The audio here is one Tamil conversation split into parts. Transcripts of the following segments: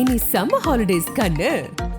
இனி சம்மர் ஹாலிடேஸ் கண்ணு.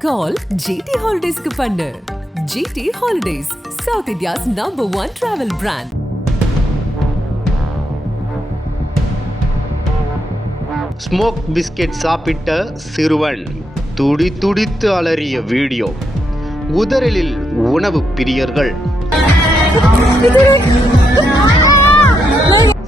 கால் ஜிடி ஹாலிடேஸ்க்கு பண்ணு. GT holidays south India's number one travel brand smoke biscuit சாப்பிட்ட சிறுவன் துடி துடித்து அலறிய வீடியோ. உதறலில் உணவு பிரியர்கள்.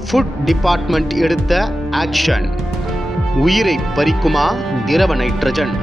ஃபுட் டிபார்ட்மெண்ட் எடுத்த ஆக்ஷன் உயிரை பறிக்குமா திரவ நைட்ரஜன்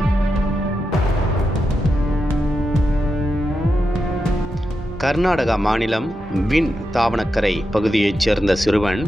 கர்நாடகா மாநிலம் வின் தாவணக்கரை பகுதியைச் சேர்ந்த சிறுவன்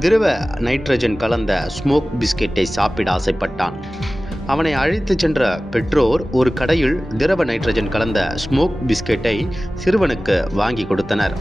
திரவ நைட்ரஜன் கலந்த ஸ்மோக் பிஸ்கெட்டை சாப்பிட ஆசைப்பட்டான். அவனை அழைத்துச் சென்ற பெற்றோர் ஒரு கடையில் திரவ நைட்ரஜன் கலந்த ஸ்மோக் பிஸ்கெட்டை சிறுவனுக்கு வாங்கி கொடுத்தனர்.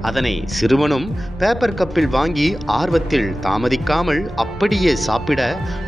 அதனை சிறுவனும் பேப்பர் கப்பில் வாங்கி ஆர்வத்தில் தாமதிக்காமல் அப்படியே சாப்பிட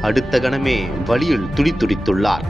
அடுத்த கணமே வழியில் துடிதுடித்துள்ளார்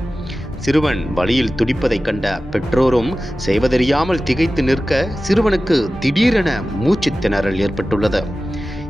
சிறுவன் வழியில் துடிப்பதைக் கண்ட பெற்றோரும் செய்வதறியாமல் திகைத்து நிற்க சிறுவனுக்கு திடீரென மூச்சுத் திணறல் ஏற்பட்டுள்ளது.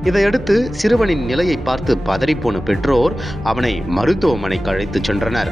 இதையடுத்து சிறுவனின் நிலையை பார்த்து பதறிப்போன பெற்றோர் அவனை மருத்துவமனைக்கு அழைத்துச் சென்றனர்.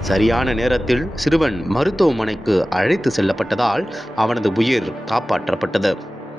சரியான நேரத்தில் சிறுவன் மருத்துவமனைக்கு அழைத்து செல்லப்பட்டதால் அவனது உயிர் காப்பாற்றப்பட்டது.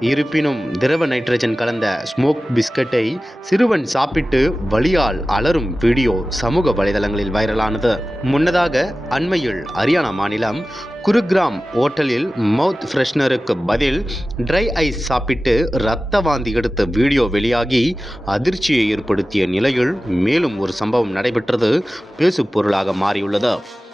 இருப்பினும் திரவ நைட்ரஜன் கலந்த ஸ்மோக் பிஸ்கட்டை சிறுவன் சாப்பிட்டு வலியால் அலரும் வீடியோ சமூக வலைதளங்களில் வைரலானது. முன்னதாக அண்மையில் ஹரியானா மாநிலம் குருகிராம் ஓட்டலில் மவுத் ஃப்ரெஷ்னருக்கு பதில் ட்ரை ஐஸ் சாப்பிட்டு இரத்த வாந்தி எடுத்த வீடியோ வெளியாகி அதிர்ச்சியை ஏற்படுத்திய நிலையில் மேலும் ஒரு சம்பவம் நடைபெற்றது. பேசுப் பொருளாக மாறியுள்ளது.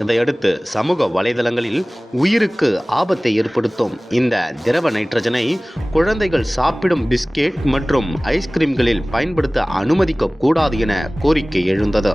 இதையடுத்து சமூக வலைதளங்களில் உயிருக்கு ஆபத்தை ஏற்படுத்தும். இந்த திரவ நைட்ரஜனை குழந்தைகள் சாப்பிடும் பிஸ்கெட் மற்றும் ஐஸ்கிரீம்களில் பயன்படுத்த அனுமதிக்க கூடாது என கோரிக்கை எழுந்தது.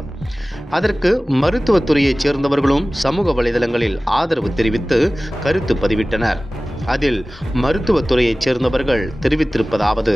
அதற்கு மருத்துவத்துறையைச் சேர்ந்தவர்களும் சமூக வலைதளங்களில் ஆதரவு தெரிவித்து கருத்து பதிவிட்டனர். அதில் மருத்துவத்துறையைச் சேர்ந்தவர்கள் தெரிவித்திருப்பதாவது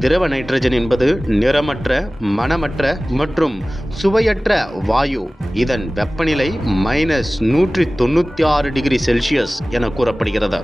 திரவ நைட்ரஜன் என்பது நிறமற்ற மணமற்ற மற்றும் சுவையற்ற வாயு. இதன் வெப்பநிலை மைனஸ் நூற்றி தொண்ணூற்றி ஆறு டிகிரி செல்சியஸ் என கூறப்படுகிறது.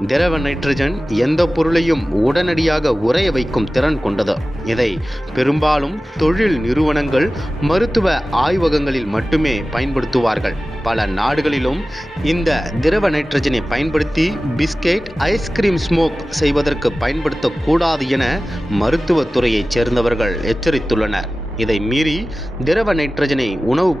திரவ நைட்ரஜன் எந்த பொருளையும் உடனடியாக உறைய வைக்கும் திறன் கொண்டது. இதை பெரும்பாலும் தொழில் நிறுவனங்கள் மருத்துவ ஆய்வகங்களில் மட்டுமே பயன்படுத்துவார்கள். பல நாடுகளிலும் இந்த திரவ நைட்ரஜனை பயன்படுத்தி பிஸ்கெட் ஐஸ்கிரீம் ஸ்மோக் செய்வதற்கு பயன்படுத்தக்கூடாது என மருத்துவத்துறையைச் சேர்ந்தவர்கள் எச்சரித்துள்ளனர். இதை மீறி திரவ நைட்ரஜனை உணவுப்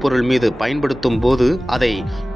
பொருள் மீது பயன்படுத்தும் போது அதை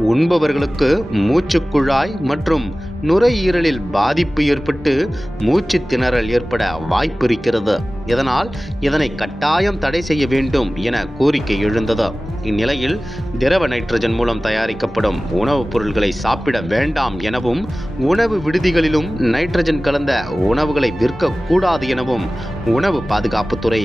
உண்பவர்களுக்கு மூச்சுக்குழாய் மற்றும் நுரையீரலில் பாதிப்பு ஏற்பட்டு மூச்சு திணறல் ஏற்பட வாய்ப்பு இருக்கிறது. இதனால் இதனை கட்டாயம் தடை செய்ய வேண்டும் என கோரிக்கை எழுந்தது. இந்நிலையில் திரவ நைட்ரஜன் மூலம் தயாரிக்கப்படும் உணவுப் பொருட்களை சாப்பிட வேண்டாம் எனவும் உணவு விடுதிகளிலும் நைட்ரஜன் கலந்த உணவுகளை விற்கக்கூடாது எனவும் உணவு பாதுகாப்புத்துறை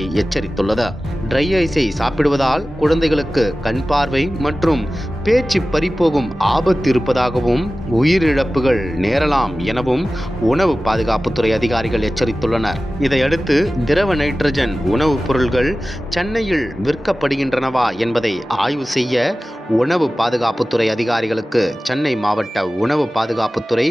எச்சரித்துள்ளது. ட்ரை ஐஸை சாப்பிடுவதால் குழந்தைகளுக்கு கண் பார்வை மற்றும் பேச்சு பறிப்போகும் ஆபத்து இருப்பதாகவும் உயிரிழப்புகள் நேரலாம் எனவும் உணவு பாதுகாப்புத்துறை அதிகாரிகள் எச்சரித்துள்ளனர். இதையடுத்து திரவ நைட்ரஜன் உணவுப் பொருள்கள் சென்னையில் விற்கப்படுகின்றனவா என்பதை ஆய்வு செய்ய உணவு பாதுகாப்புத்துறை அதிகாரிகளுக்கு சென்னை மாவட்ட உணவு பாதுகாப்புத்துறை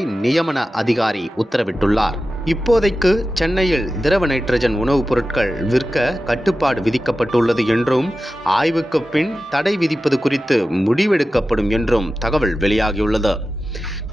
நியமன அதிகாரி உத்தரவிட்டுள்ளார். இப்போதைக்கு சென்னையில் திரவ நைட்ரஜன் உணவுப் பொருட்கள் விற்க கட்டுப்பாடு விதிக்கப்பட்டுள்ளது என்றும் ஆய்வுக்கு பின் தடை விதிப்பது குறித்து முடிவெடுக்கப்படும் என்றும் தகவல் வெளியாகியுள்ளது.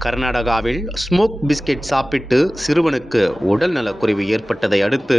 கர்நாடகாவில் ஸ்மோக் பிஸ்கெட் சாப்பிட்டு சிறுவனுக்கு உடல்நலக்குறைவு ஏற்பட்டதை அடுத்து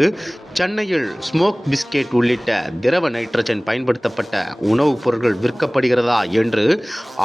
சென்னையில் ஸ்மோக் பிஸ்கெட் உள்ளிட்ட திரவ நைட்ரஜன் பயன்படுத்தப்பட்ட உணவுப் பொருட்கள் விற்கப்படுகிறதா என்று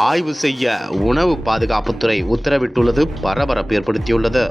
ஆய்வு செய்ய உணவு பாதுகாப்புத்துறை உத்தரவிட்டுள்ளது பரபரப்பு ஏற்படுத்தியுள்ளது.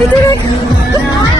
見てる。